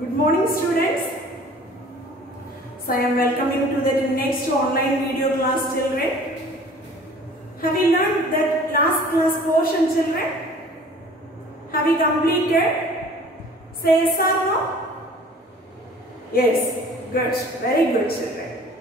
Good morning students. So I am welcoming to the next online video class children. Have you learned that last class portion children? Have you completed? Say yes or no? Yes, good, very good children.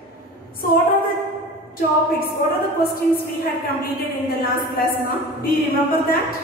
So what are the topics, what are the questions we had completed in the last class now? Do you remember that?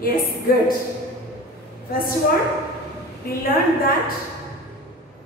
Yes, good. First one, we learned that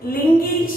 linkage,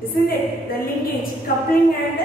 isn't it? The linkage, coupling and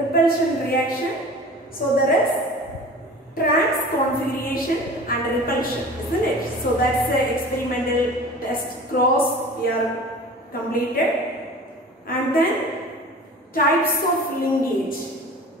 repulsion reaction. So there is trans configuration and repulsion, isn't it? So that's the experimental test cross we are completed. And then types of linkage.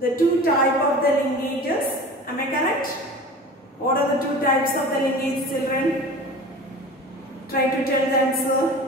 The two type of the linkages, am I correct? What are the two types of the linkage children? Try to tell the answer.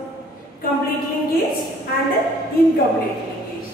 Complete linkage and incomplete linkage.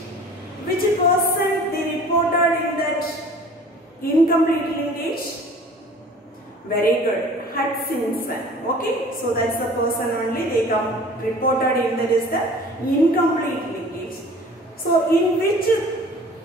Which person they reported in that incomplete linkage? Very good. Hutchinson. Okay. So that's the person only they come reported in that is the incomplete linkage. So in which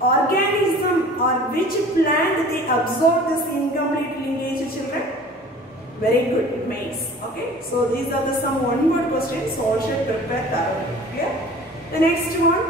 organism or which plant they absorb this incomplete linkage children? Very good, maize. Okay, so these are the some one word questions, all should prepare thoroughly. Clear? The next one,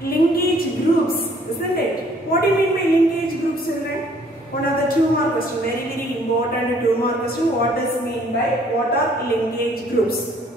linkage groups, isn't it? What do you mean by linkage groups, children? One of the two mark question, very very important two mark question. What does mean by what are linkage groups?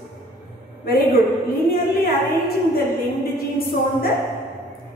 Very good. Linearly arranging the linked genes on the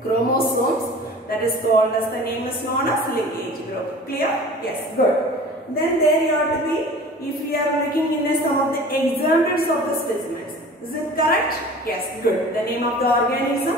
chromosomes that is called as the name is known as linkage group. Clear? Yes, good. Then there you have to be, if we are looking in some of the examples of the specimens. Is it correct? Yes, good. The name of the organism.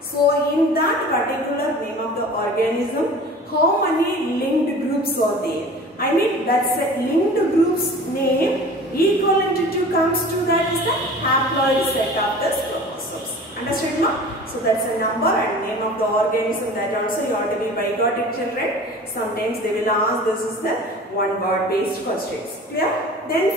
So in that particular name of the organism, how many linked groups are there? I mean that's a linked group's name equivalent to comes to that is the haploid set of the chromosomes. Understood now? So that's a number and name of the organism that also you have to be by got it children. Sometimes they will ask this is the one word based questions. Clear? Then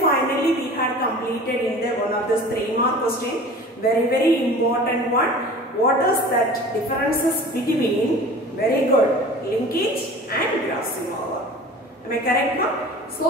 finally we had completed in the one of the three mark question. Very very important one. What is that differences between very good linkage and crossing over? Am I correct now? So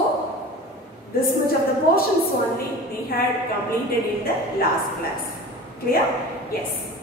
this much of the portions only we had completed in the last class. Clear? Yes.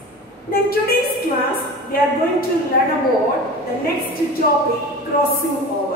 Then today's class we are going to learn about the next topic crossing over.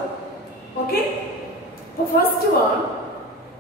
Okay? The first one,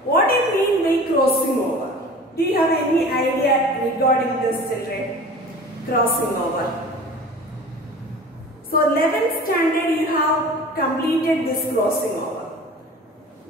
what do you mean by crossing over? Do you have any idea regarding this children? Crossing over. So 11th standard you have completed this crossing over.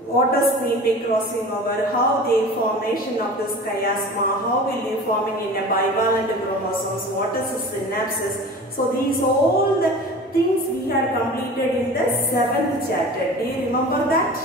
What does mean by crossing over? How the formation of this chiasma? How will you forming in a bivalent chromosomes? What is the synapses? So these all the things we had completed in the seventh chapter. Do you remember that?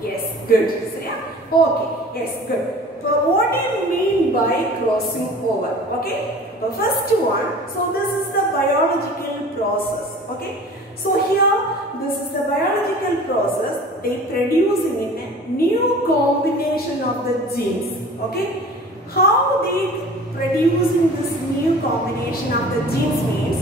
Yes, good. Yeah? Okay, yes, good. So what do you mean by crossing over? Okay, the first one. So this is the biological process. Okay. So here, this is the biological process. They producing in a new combination of the genes. Okay. How they producing this new combination of the genes means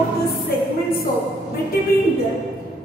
of the segments of between the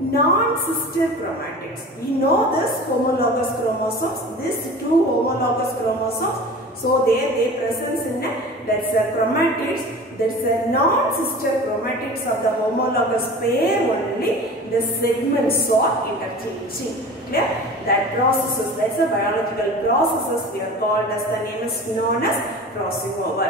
non-sister chromatids. We know this homologous chromosomes. These two homologous chromosomes. So there they presence in a that's a chromatids that's a non-sister chromatids of the homologous pair only the segments are interchanging clear that processes that's a biological processes they are called as the name is known as crossing over.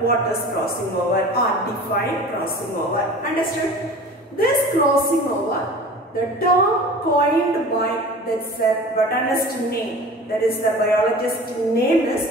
What is crossing over? Or defined crossing over. Understood? This crossing over the term coined by that's botanist name that is the biologist name is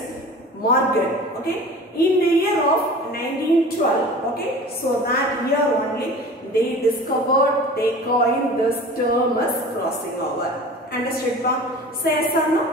Morgan okay? In the year of 1912 okay? So that year only they discovered they coined this term as crossing over understood pa say yes or no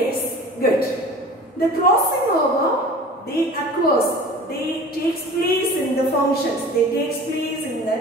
yes good the crossing over they occurs they takes place in the functions they takes place in the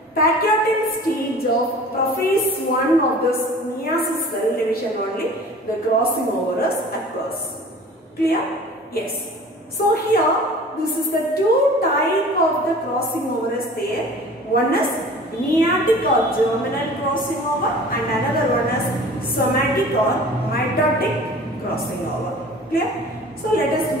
Pachytene stage of prophase 1 of the meiosis cell division only the crossing over is occurs. Clear? Yes. So here, this is the two type of the crossing over is there. One is meiotic or germinal crossing over and another one is somatic or mitotic crossing over. Clear? So let us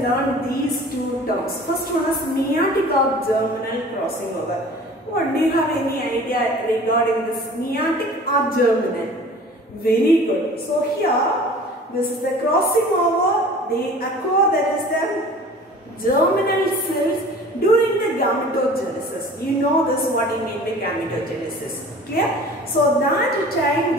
learn these two terms. First one is meiotic or germinal crossing over. What do you have any idea regarding this meiotic or germinal? Very good. So here this is the crossing over. They occur that is the germinal cells during the gametogenesis. You know this what I mean by gametogenesis. Clear? So that time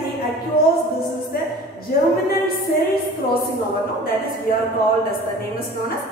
they occurs this is the germinal cells crossing over. No, that is we are called as the name is known as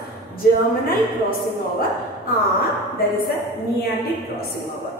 germinal crossing over or there is a meiotic crossing over.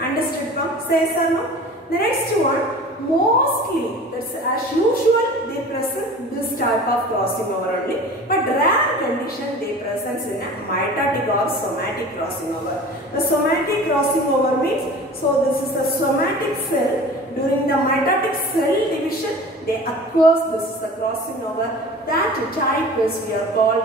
Understood ma'am? Say no? The next one mostly that's as usual they present this type of crossing over only but rare condition they present in a mitotic or somatic crossing over the somatic crossing over means so this is the somatic cell. During the mitotic cell division they occurs this is the crossing over that type is we are called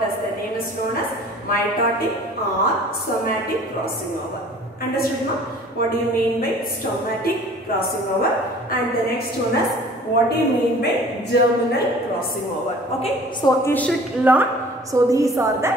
as the name is known as mitotic or somatic crossing over understood now what do you mean by somatic crossing over and the next one is what do you mean by germinal crossing over? Okay so you should learn. So these are the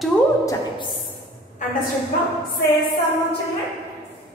two types. Understood now say some children?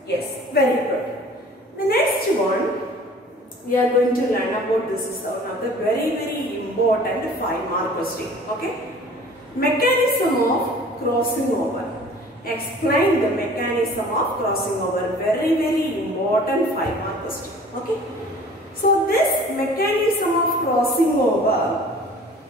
Yes very good. The next one we are going to learn about this is the very very important five mark question. Okay? Mechanism of crossing over. Explain the mechanism of crossing over. Very, very important five mark question. Okay. Mechanism of crossing over,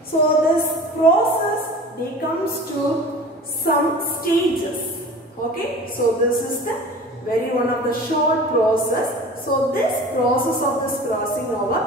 so this process they comes to some stages. Okay. So this is the very one of the short process. So this process of this crossing over,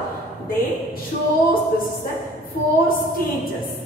they shows this is the four stages.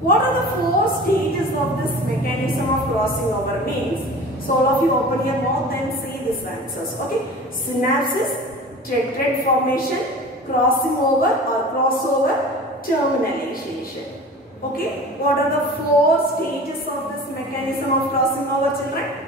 What are the four stages of this mechanism of crossing over means? So all of you open your mouth and say these answers. Okay. Synapses, tetrad formation, crossing over or crossover, terminalization. Okay. What are the four stages of this mechanism of crossing over children?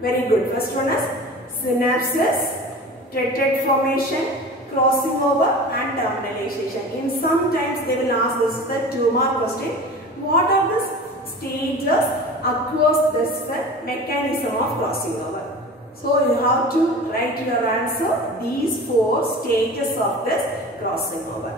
Very good. First one is synapses, tetrad formation, crossing over and terminalization. In some times they will ask this is the two mark question what are the stages across this mechanism of crossing over. So you have to write your answer these four stages of this crossing over.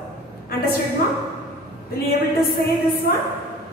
Understood ma'am? Will you able to say this one?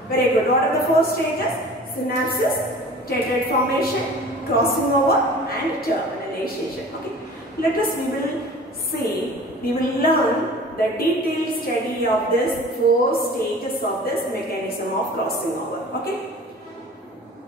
Very good. What are the four stages? Synapses, tetrad formation, crossing over and terminalization. Okay. Let us we will see, we will learn the detailed study of this four stages of this mechanism of crossing over. Okay?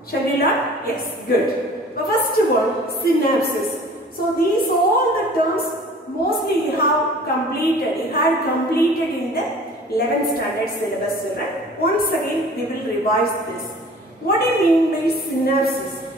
Shall we learn? Yes, good. The first one, synapses. So these all the terms mostly you have completed, you had completed in the 11th standard syllabus children. Once again we will revise this. What do you mean by synapses?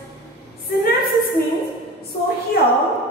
Synapses means, so here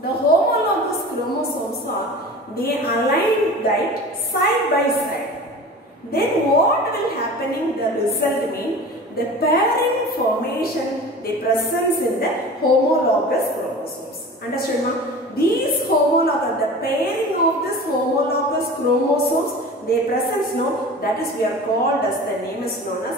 the homologous chromosomes are they align right side by side. Then what will happening the result mean the pairing formation the presence in the homologous chromosomes. Understood ma'am? These homologous, the pairing of this homologous chromosomes, they presence no, that is we are called as the name is known as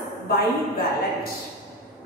bivalent.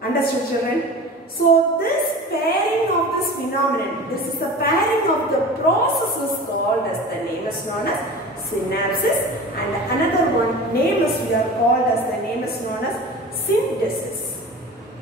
Understood children? So this pairing of this phenomenon, this is the pairing of the processes called as the name is known as synapses and another one name is we are called as the name is known as syndesis.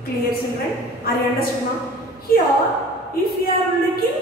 Clear children? Are you understood now? Here if we are looking is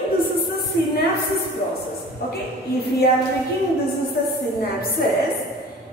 synapses process. Okay. If we are looking this is the synapses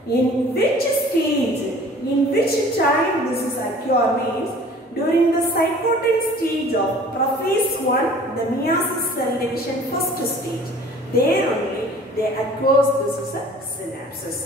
in which stage, in which time this is occur means during the zygotene stage of prophase 1, the meiosis division first stage, there only they occurs this is a synapses.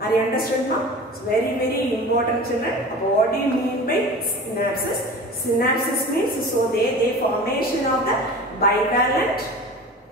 Are you understood now? It's very very important children. What do you mean by synapses? Synapses means so they, they formation of the bivalent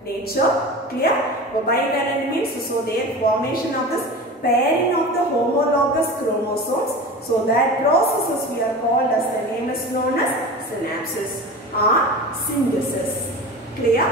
nature. Clear? Bivalent means so their formation of this pairing of the homologous chromosomes So that processes we are called as the name is known as synapses or syndesis. Clear?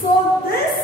So this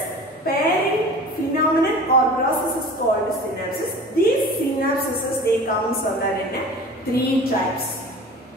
pairing phenomenon or process is called synapses. These synapses they come somewhere in three types.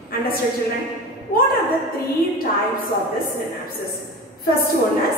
Understood children? What are the three types of the synapses? First one is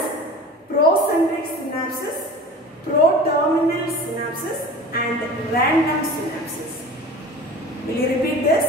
procentric synapses, pro-terminal synapses and random synapses. Will you repeat this?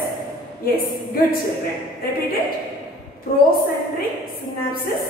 Yes, good children. Repeat it. Procentric synapses,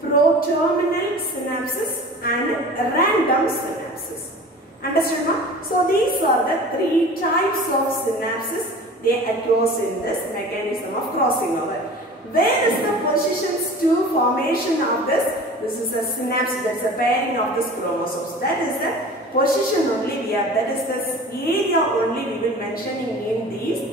pro-terminal synapses and random synapses. Understood now? So these are the three types of synapses they occurs in this mechanism of crossing over. Where is the positions to formation of this? This is a synapse, that's a pairing of these chromosomes. That is the position only we have, that is the area only we will mentioning in these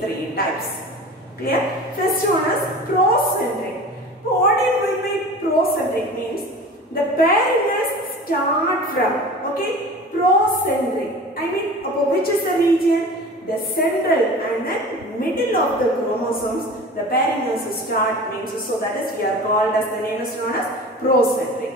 three types. Clear? First one is procentric. What do you mean procentric means? The pairing is start from, okay, procentric. I mean, which is the region? The central and then middle of the chromosomes, the pairing start means, so that is we are called as the name is known as procentric.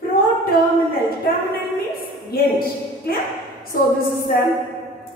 Pro-terminal, terminal means end, clear? So this is the,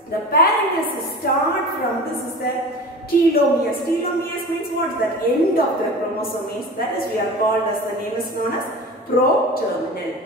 the pairing start from, this is the telomeres. Telomeres means what? The end of the chromosome means that is we are called as the name is known as pro-terminal.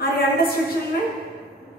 Are you understood children?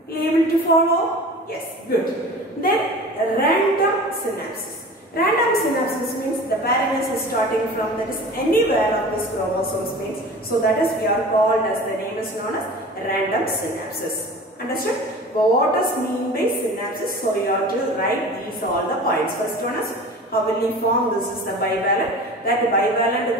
Able to follow? Yes, good. Then random synapses. Random synapses means the parent is starting from that is anywhere of this chromosome means. So that is we are called as the name is known as random synapses. Understood? But what does mean by synapses? So you have to write these all the points. First one is how will we form? This is the bivalent. That bivalent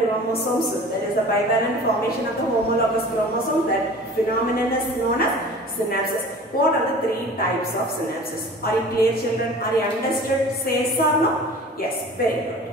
chromosomes, that is the bivalent formation of the homologous chromosome. That phenomenon is known as synapses. What are the three types of synapses? Are you clear children? Are you understood? Say yes or no? Yes, very good.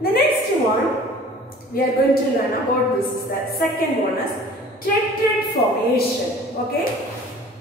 The next one we are going to learn about this is the second one is tetrad formation. Okay.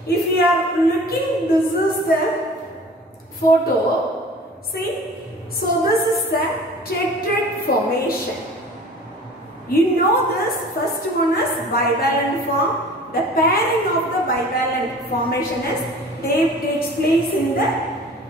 If you are looking, this is the photo. See, so this is the tetrad formation. You know this first one is bivalent form. The pairing of the bivalent formation is they takes place in the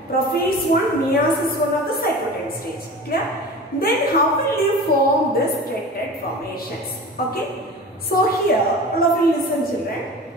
prophase one, meiosis one of the zygotene stage. Clear? Then how will you form this tetrad formations? Okay. So here, all of you listen children.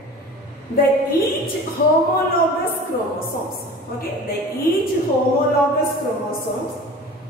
The each homologous chromosomes, okay, the each homologous chromosomes,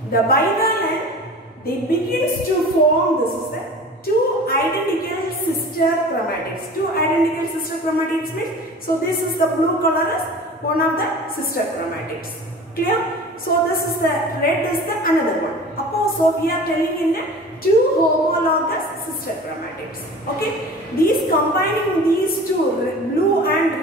the bivalent, they begins to form, this is the two identical sister chromatids. Two identical sister chromatids means, so this is the blue color is one of the sister chromatids. Clear? So this is the red is the another one. Upon, so we are telling in the two homologous sister chromatids. Okay. These combining these two blue and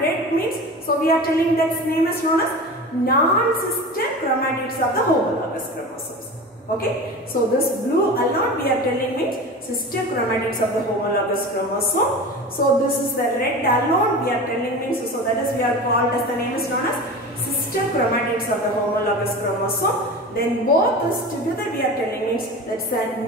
red means, so we are telling that name is known as non-sister chromatids of the homologous chromosomes. Okay. So this blue alone we are telling means sister chromatids of the homologous chromosome. So this is the red alone we are telling means so that is we are called as the name is known as sister chromatids of the homologous chromosome. Then both this together we are telling means that's the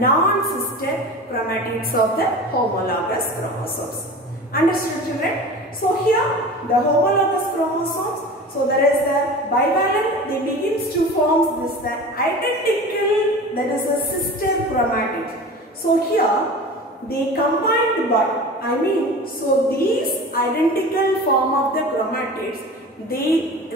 non-sister chromatids of the homologous chromosomes. Understood children? So here the homologous chromosomes so there is the bivalent, they begins to form this the identical, that is a sister chromatid. So here they combined but I mean, so these identical form of the chromatids, they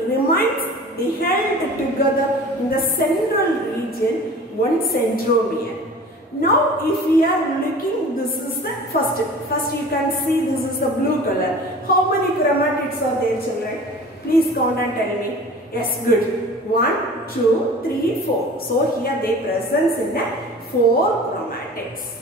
remains, they held together in the central region, one centromere. Now if we are looking, this is the first, first you can see this is the blue color. How many chromatids are there children? Please count and tell me. Yes, good. One, two, three, four. So here they presence in the four chromatids.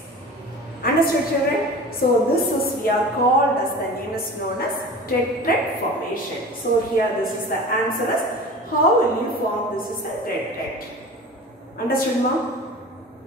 Understood children? So this is we are called as the name is known as tetrad formation. So here this is the answer is how will you form this is a tetrad. Understood mom?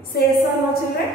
Say yes or no children?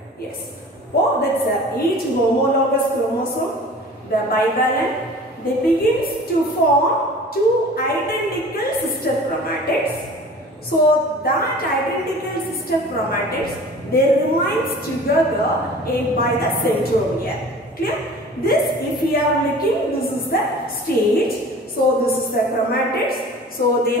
Yes. Oh that's a each homologous chromosome, the bivalent, they begins to form two identical sister chromatids. So that identical sister chromatids, they remains together in by the centromere. Clear? This, if we are looking, this is the stage. So this is the chromatids. So they,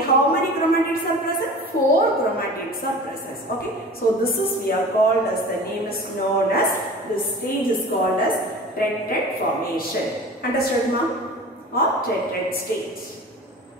how many chromatids are present? Four chromatids are present. Okay. So this is, we are called as, the name is known as, this stage is called as tetrad formation. Understood ma? Or tetrad stage.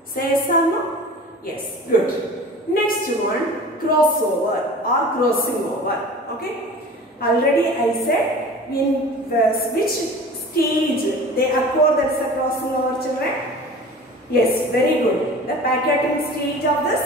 Say some? Yes. Good. Next one, crossover or crossing over. Okay. Already I said in the, which stage they occur that's a crossing over children. Yes, very good. The pachytene stage of this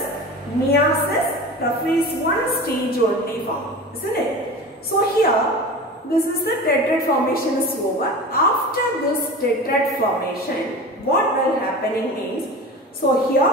meiosis refers one stage only form, isn't it? So here, this is the tetrad formation is over. After this tetrad formation, what will happening means, so here,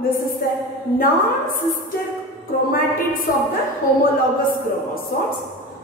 this is the non-sister chromatids of the homologous chromosomes.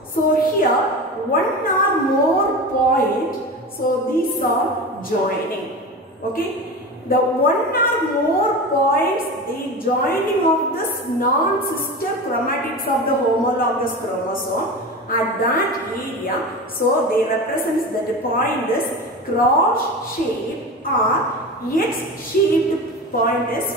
So here, one or more point, so these are joining, okay? the one or more points the joining of this non-sister chromatids of the homologous chromosome at that area so they represents that point is cross shape or X shaped point is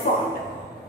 formed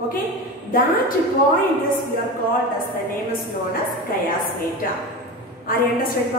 okay that point is we are called as the name is known as chiasmata are you understood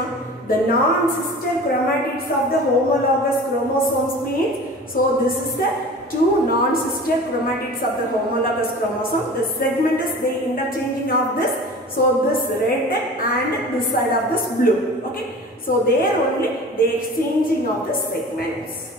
the non-sister chromatids of the homologous chromosomes means so this is the two non-sister chromatids of the homologous chromosome. The segment is the interchanging of this. So this red and this side of this blue. Okay. So there only the exchanging of the segments.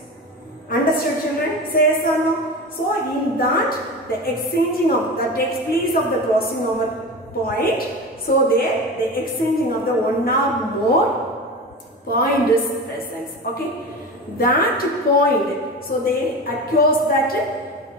Understood children? Say yes or no? So in that the exchanging of the takes place of the crossing over point. So there the exchanging of the one or more point is present. Okay that point, so they accuse that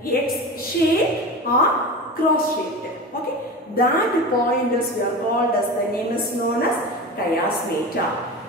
X shape or cross shaped. Okay, that point is we are called as the name is known as chiasmata.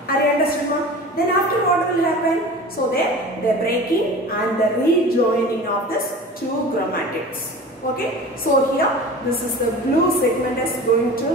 Are you understood ma'am? Then after what will happen? So they the breaking and the rejoining of this two chromatids. Okay, so here this is the blue segment is going to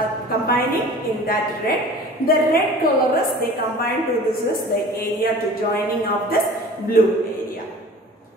uh, combining in that red the red color is they combine to this is the area to joining of this blue area.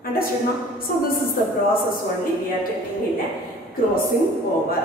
Understood now? So this is the process only we are taking in a crossing over.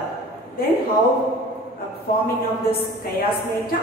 Then how uh, forming of this chiasmata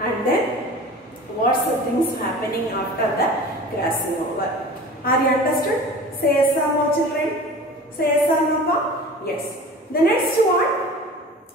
and then what's the things happening after the crossing over. Are you understood? Say yes or no children? Say yes or no? Yes. The next one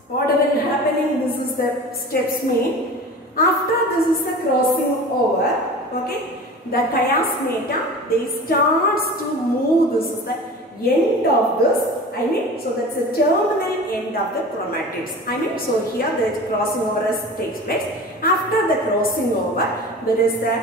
what will happening this is the steps mean after this is the crossing over, okay, the chiasmata, they starts to move, this is the end of this, I mean, so that's the terminal end of the chromatids. I mean, so here the crossing over takes place. After the crossing over, there is the,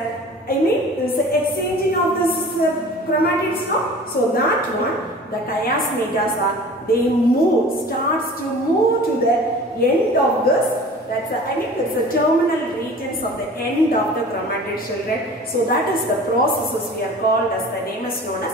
I mean, there is the exchanging of this uh, chromatids. So that one, the chiasmatas are, they move, starts to move to the end of this that's a, I mean it's the terminal regions of the end of the chromatid children. So that is the processes we are called as the name is known as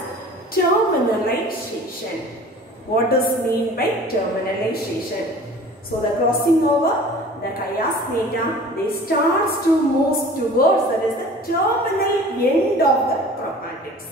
terminalization. What does mean by terminalization? So the crossing over, the chiasmata, they starts to move towards that is the terminal end of the chromatids.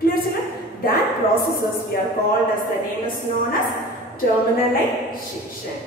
Clear children? That processes we are called as the name is known as terminalization.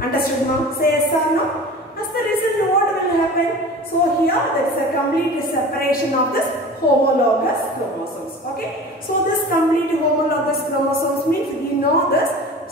Understood now? Say yes or no? As the result, what will happen? So here there is a complete separation of this homologous chromosomes. Okay. So this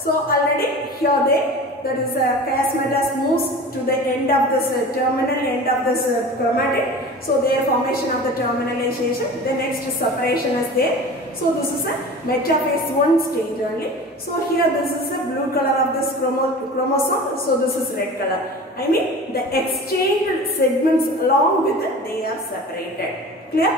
So already here they that is a chiasmatas moves to the end of this uh, terminal end of this uh, chromatid. So their formation of the terminalization. The next separation is there. So this is a metaphase 1 stage only. So here this is a blue color of this chromo chromosome. So this is red color. I mean the exchanged segments along with it, they are separated. Clear?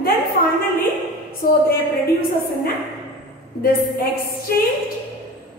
Then finally, so they produce us in a, this exchange.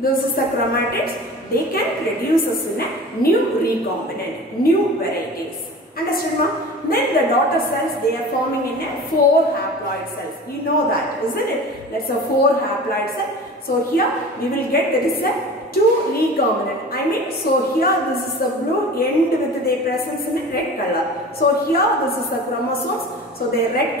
This is the chromatids. They can produce us in a new recombinant, new varieties. Understood ma? Then the daughter cells, they are forming in a 4 haploid cells. You know that, isn't it? That's a 4 haploid cell. So here we will get that is a two recombinant. I mean, so here this is the blue end with their presence in red color. So here this is the chromosomes. So they red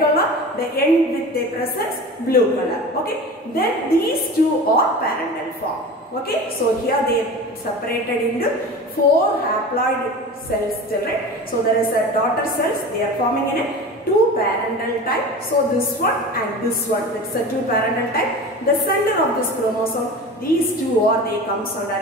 color, they end with their presence blue color. Okay. Then these two are parental form. Okay. So here they separated into four haploid cells children. So there is a daughter cells. They are forming in a two parental type. So this one and this one. It's a two parental type. The center of this chromosome these two or they comes under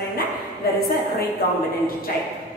there is a recombinant type.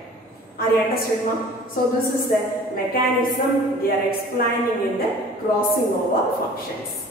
Are you understood ma'am? So this is the mechanism they are explaining in the crossing over functions.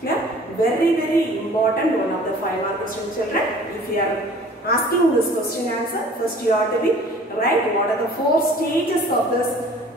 Clear? Very very important one of the five mark question children. If you are asking this question answer, first you have to be right what are the four stages of this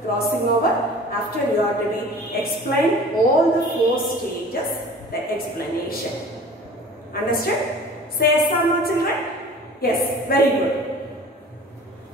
crossing over. After you have to be explain all the four stages, the explanation. Understood? Say yes or children? Yes, very good.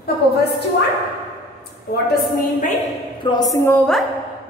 The first one, what is mean by crossing over?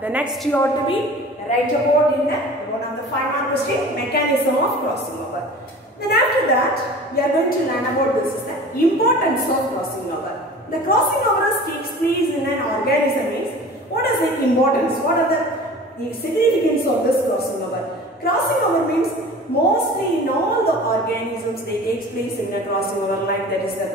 The next you ought to be write about in the one of the five mark question mechanism of crossing over. Then after that, we are going to learn about this is the importance of crossing over. The crossing over takes place in an organism means what is the importance? What are the significance of this crossing over? Crossing over means mostly in all the organisms they takes place in a crossing over like there is the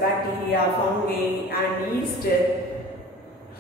bacteria, fungi and yeast,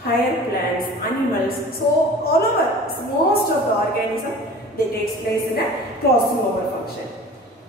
higher plants, animals. So all over most of the organism they takes place in a crossing over function.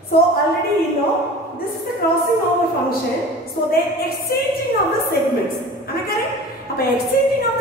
So already you know this is the crossing over function. So they exchanging of the segments. Am I correct? Exchanging of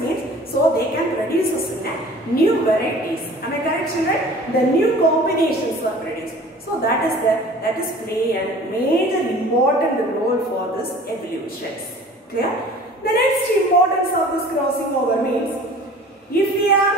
means so they can produce a new varieties. Am I correct children? The new combinations are produced. So that is the that is play a major important role for this evolutions. Clear? The next importance of this crossing over means if we are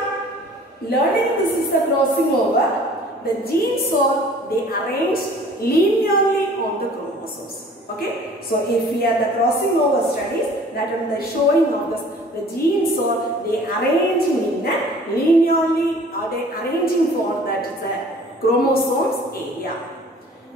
learning this is the crossing over, the genes are they arrange linearly on the chromosomes. So if we are the crossing over studies, that is the showing of this, the genes are they arranging in linearly, are they arranging for that the chromosomes area.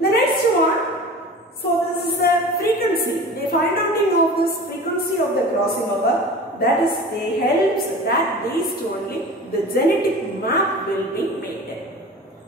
The next one, so this is the frequency. They find out of this frequency of the crossing over, that is they helps that based only the genetic map will be made.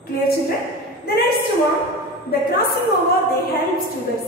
Clear children? The next one, the crossing over they helps to the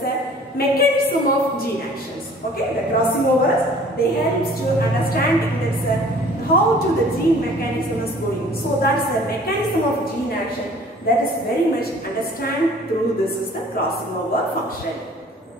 mechanism of gene actions. Okay, the crossing overs they helps to understand this uh, how to the gene mechanism is going. So that's the mechanism of gene action that is very much understand through this is the crossing over function.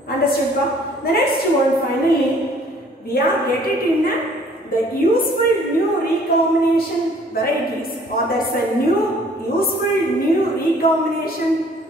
Understood? The next one finally we are getting in a, the useful new recombination varieties or there's a new useful new recombination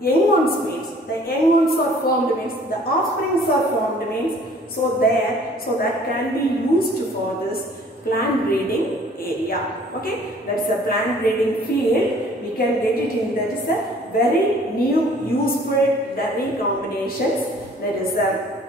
young ones means the young ones are formed means the offsprings are formed means so there so that can be used for this plant breeding area. Okay? That's a plant breeding field. We can get it in that is a very new useful the combinations. That is the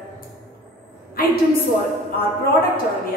items or, or product or we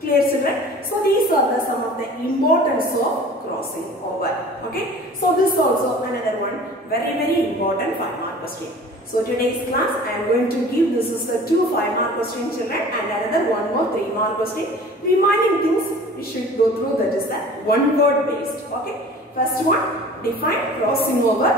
Clear children? So these are the some of the importance of crossing over. Okay. So this also another one very very important 5 mark question. So today's class I am going to give this is the two 5 mark question children and another one more 3 mark question. Remaining things we should go through that is that one word based. Okay. First one define crossing over.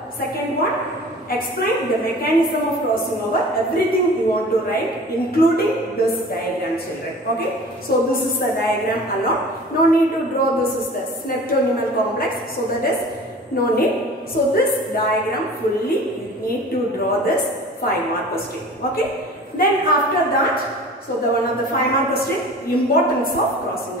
Second one explain the mechanism of crossing over. Everything you want to write including this diagram children. Okay? So this is the diagram alone no need to draw this is the synaptonemal complex. So that is no need. So this diagram fully you need to draw this 5 mark question okay? Then after that so the one of the five mark question, importance of crossing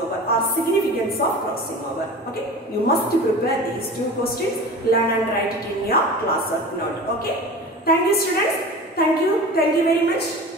over or significance of crossing over. Okay, you must prepare these two questions, learn and write it in your class note. Okay, thank you students. Thank you. Thank you very much.